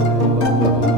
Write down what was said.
Música